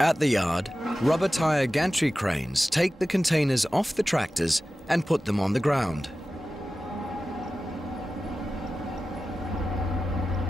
At the yard, rubber tire gantry cranes take the containers off the tractors and put them on the ground.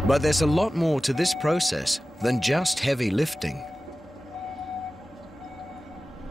But there's a lot more to this process than just heavy lifting.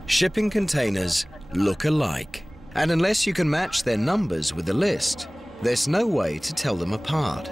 Shipping containers look alike, and unless you can match their numbers with the list, there's no way to tell them apart.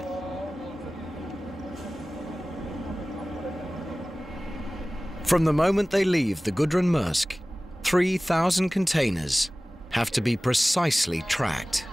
From the moment they leave the Gudrun Maersk, 3,000 containers have to be precisely tracked.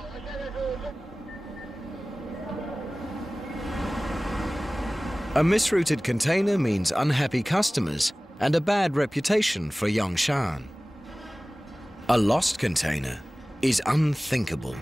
A misrouted container means unhappy customers and a bad reputation for Yangshan. A lost container is unthinkable.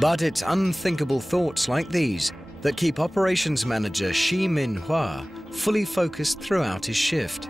But it's unthinkable thoughts like these that keep operations manager Shi Min Hua fully focused throughout his shift.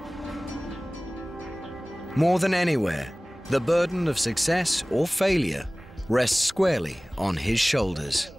More than anywhere, the burden of success or failure rests squarely on his shoulders.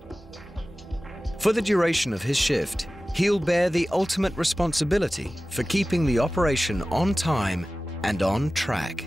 For the duration of his shift, he'll bear the ultimate responsibility for keeping the operation on time and on track.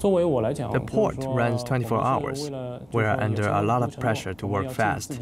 The port runs 24 hours. We are under a lot of pressure to work fast.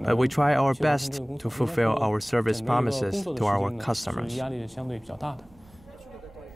But we try our best to fulfill our service promises to our customers.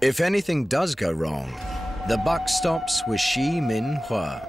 If anything does go wrong, the buck stops with Shi Min Hua.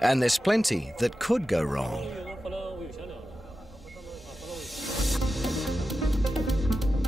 And there's plenty that could go wrong.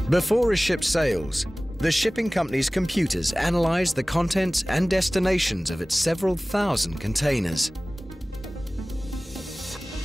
Before a ship sails, the shipping company's computers analyze the contents and destinations of its several thousand containers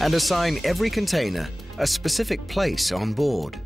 and assign every container a specific place on board.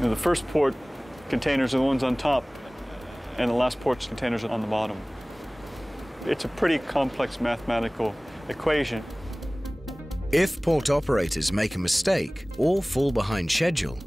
Know, the first port containers are the ones on top, and the last port's containers are on the bottom. It's a pretty complex mathematical equation. If port operators make a mistake or fall behind schedule,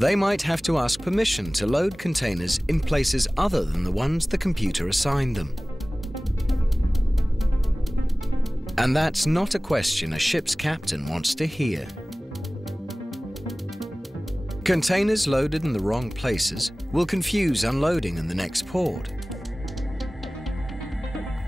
they might have to ask permission to load containers in places other than the ones the computer assigned them. And that's not a question a ship's captain wants to hear. Containers loaded in the wrong places will confuse unloading in the next port.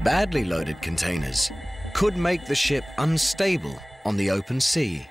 Badly loaded containers could make the ship unstable on the open sea.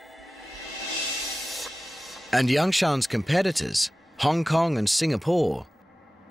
And Yangshan's competitors, Hong Kong and Singapore,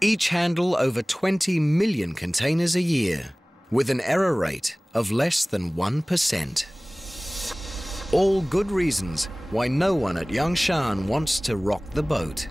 each handle over 20 million containers a year with an error rate of less than 1%. All good reasons why no one at Yangshan wants to rock the boat.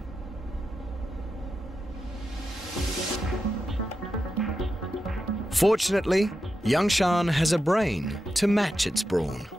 Fortunately, Yangshan has a brain to match its brawn.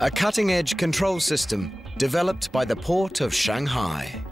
A cutting-edge control system developed by the port of Shanghai.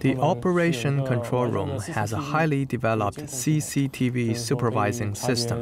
The operation control room has a highly developed CCTV supervising system,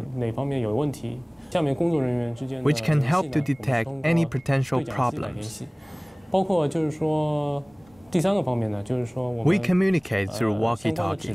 which can help to detect any potential problems. We communicate through walkie-talkie.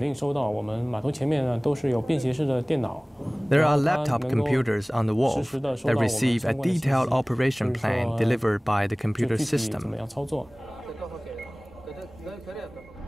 There are laptop computers on the wharf that receive a detailed operation plan delivered by the computer system.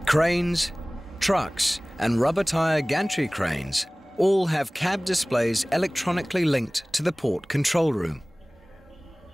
Cranes, trucks, and rubber tire gantry cranes all have cab displays electronically linked to the port control room.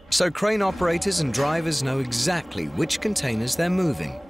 So crane operators and drivers know exactly which containers they're moving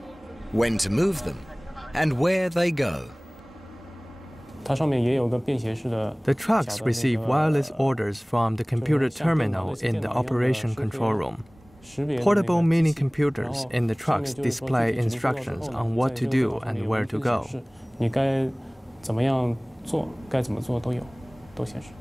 when to move them, and where they go. The trucks receive wireless orders from the computer terminal in the operation control room. Portable mini computers in the trucks display instructions on what to do and where to go.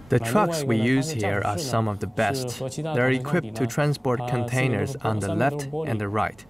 The trucks we use here are some of the best. They're equipped to transport containers on the left and the right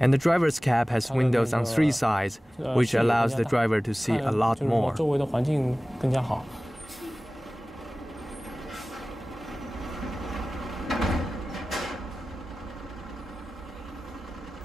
and the driver's cab has windows on three sides, which allows the driver to see a lot more.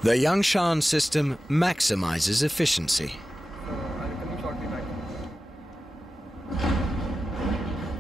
The Yangshan system maximizes efficiency.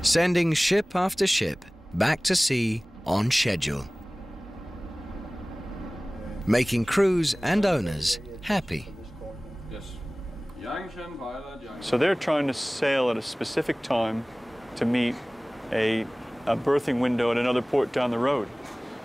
sending ship after ship back to sea on schedule, making crews and owners happy. So they're trying to sail at a specific time to meet a, a berthing window at another port down the road.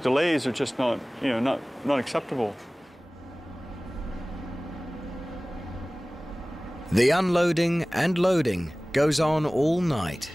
Delays are just not, you know, not, not acceptable. The unloading and loading goes on all night.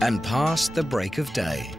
And past the break of day.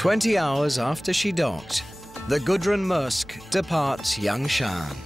20 hours after she docked, the Gudrun Maersk departs Yangshan.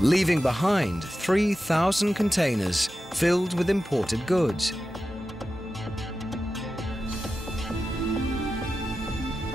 Leaving behind 3,000 containers filled with imported goods.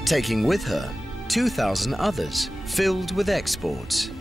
Taking with her 2,000 others filled with exports.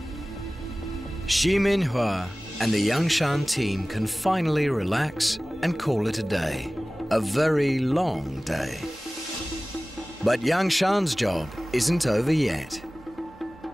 Xi Minhua and the Yangshan team can finally relax and call it a day. A very long day. But Yangshan's job isn't over yet.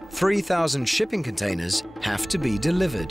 3,000 shipping containers have to be delivered.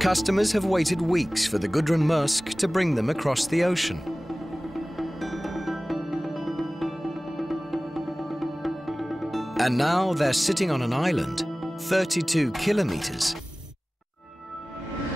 Customers have waited weeks for the Gudrun Maersk to bring them across the ocean. And now they're sitting on an island 32 kilometers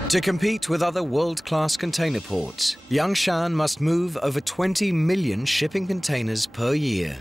to compete with other world-class container ports, Yangshan must move over 20 million shipping containers per year.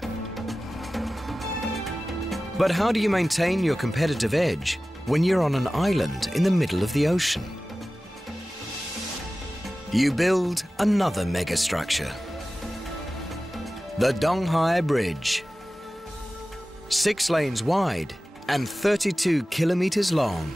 But how do you maintain your competitive edge when you're on an island in the middle of the ocean? You build another megastructure. The Donghai Bridge. Six lanes wide and 32 kilometers long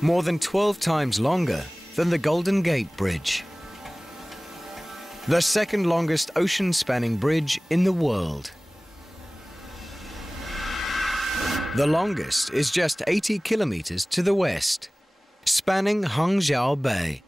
more than 12 times longer than the Golden Gate Bridge. The second longest ocean-spanning bridge in the world. The longest is just 80 kilometers to the west, spanning Hangzhou Bay.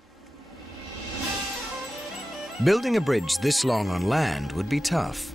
Building a bridge this long on land would be tough.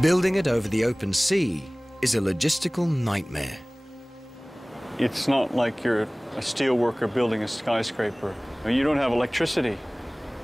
Building it over the open sea is a logistical nightmare it's not like you're a steel worker building a skyscraper. You don't have electricity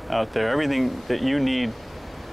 out there. Everything that you need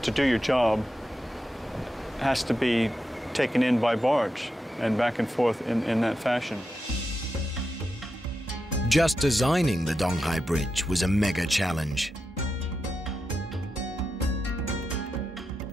to do your job has to be taken in by barge and back and forth in, in that fashion. Just designing the Donghai Bridge was a mega challenge.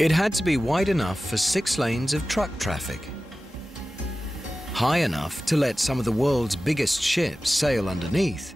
It had to be wide enough for six lanes of truck traffic high enough to let some of the world's biggest ships sail underneath,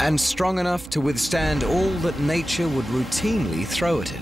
and strong enough to withstand all that nature would routinely throw at it.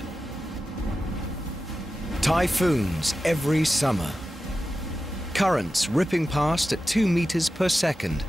Typhoons every summer, currents ripping past at two meters per second,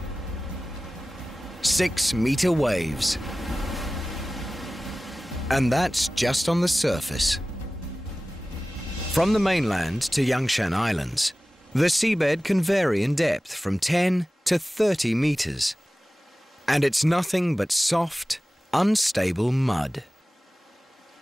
six meter waves. And that's just on the surface. From the mainland to Yangshan Islands, the seabed can vary in depth from 10 to 30 meters. And it's nothing but soft, unstable mud.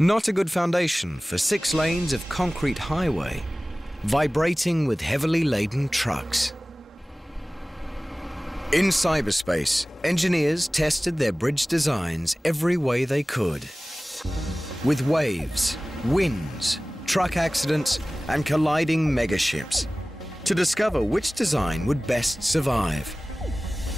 Not a good foundation for six lanes of concrete highway, vibrating with heavily laden trucks. In cyberspace, engineers tested their bridge designs every way they could. With waves, winds, truck accidents, and colliding megaships to discover which design would best survive.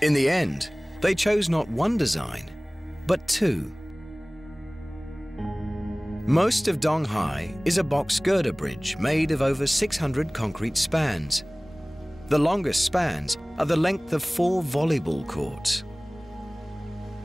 In the end, they chose not one design, but two. Most of Donghai is a box girder bridge made of over 600 concrete spans. The longest spans are the length of four volleyball courts.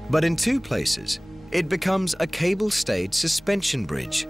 But in two places, it becomes a cable-stayed suspension bridge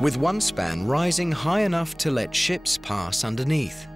with one span rising high enough to let ships pass underneath.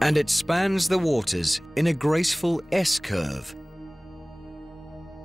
And it spans the waters in a graceful S-curve.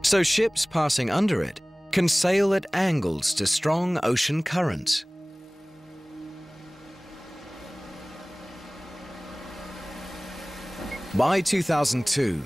So ships passing under it can sail at angles to strong ocean currents. By 2002,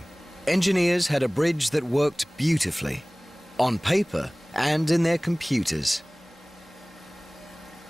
engineers had a bridge that worked beautifully, on paper and in their computers.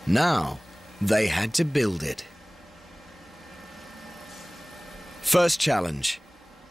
Now, they had to build it. First challenge.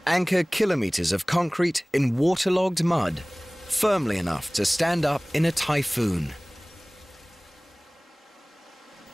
Anchor kilometers of concrete in waterlogged mud, firmly enough to stand up in a typhoon.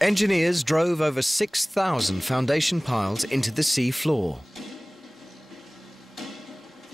Engineers drove over 6,000 foundation piles into the sea floor,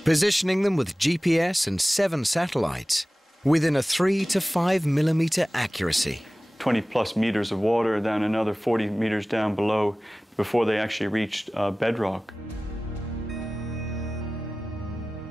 positioning them with GPS and seven satellites within a three to five millimeter accuracy. 20 plus meters of water, down another 40 meters down below before they actually reached uh, bedrock.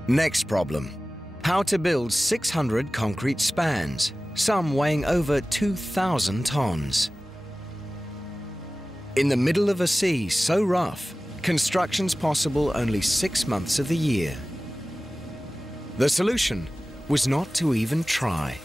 Next problem, how to build 600 concrete spans, some weighing over 2,000 tons. In the middle of a sea so rough, construction's possible only six months of the year. The solution was not to even try.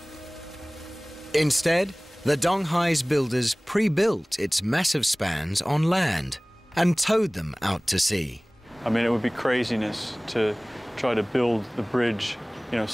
Instead, the Donghai's builders pre-built its massive spans on land and towed them out to sea. I mean, it would be craziness to try to build the bridge, you know,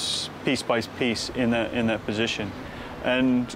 piece by piece in that, in that position. And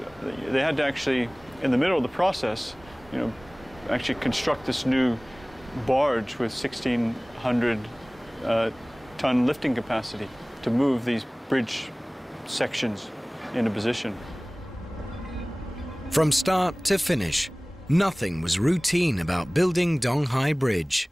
they had to actually, in the middle of the process, you know, actually construct this new barge with 1,600 uh, ton lifting capacity to move these bridge sections into position. From start to finish, nothing was routine about building Donghai Bridge,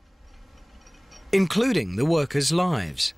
including the workers' lives.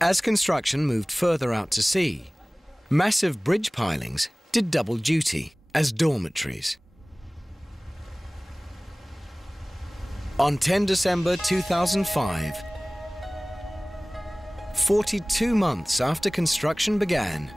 As construction moved further out to sea, massive bridge pilings did double duty as dormitories. On 10 December 2005, 42 months after construction began,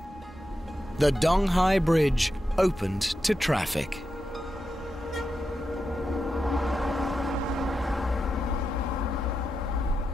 the Donghai Bridge opened to traffic.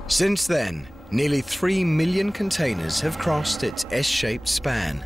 Since then, nearly 3 million containers have crossed its S-shaped span.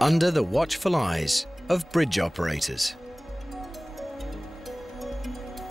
Under the watchful eyes of bridge operators.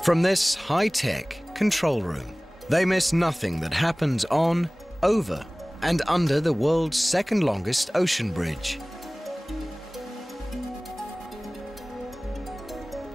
From this high-tech control room, they miss nothing that happens on, over, and under the world's second longest ocean bridge.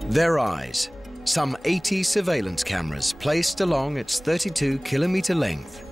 Their eyes, some 80 surveillance cameras placed along its 32 kilometer length.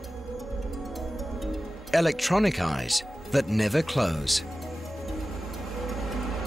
Electronic eyes that never close.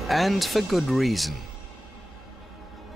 And for good reason.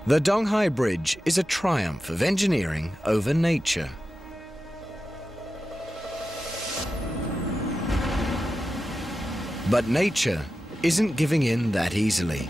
The Donghai Bridge is a triumph of engineering over nature. But nature isn't giving in that easily.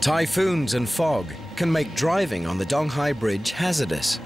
Typhoons and fog can make driving on the Donghai Bridge hazardous.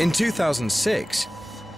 In 2006,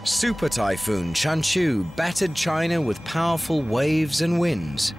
Super Typhoon Chanchu battered China with powerful waves and winds.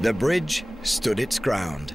The bridge stood its ground.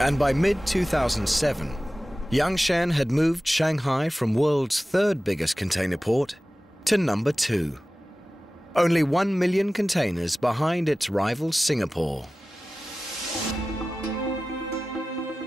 And by mid-2007, Yangshan had moved Shanghai from world's third biggest container port to number two. Only one million containers behind its rival Singapore.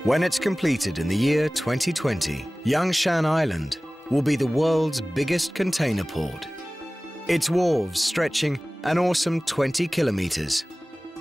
When it's completed in the year 2020, Yangshan Island will be the world's biggest container port. Its wharves stretching an awesome 20 kilometers,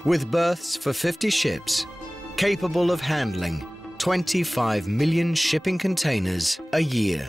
with berths for 50 ships capable of handling 25 million shipping containers a year.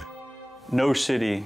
No city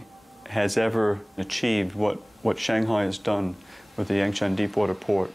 has ever achieved what, what Shanghai has done with the Yangshan Deepwater Port.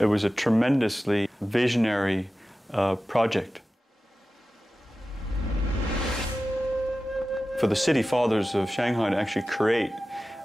It was a tremendously visionary uh, project. For the city fathers of Shanghai to actually create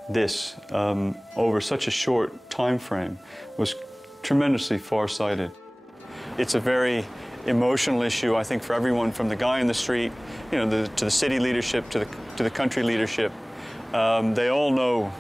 this um, over such a short time frame was tremendously far-sighted. It's a very emotional issue, I think, for everyone from the guy in the street, you know, the, to the city leadership, to the, to the country leadership. Um, they all know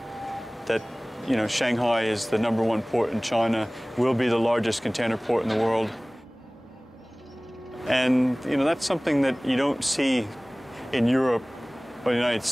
that, you know, Shanghai is the number one port in China, will be the largest container port in the world. And, you know, that's something that you don't see in Europe or the United States.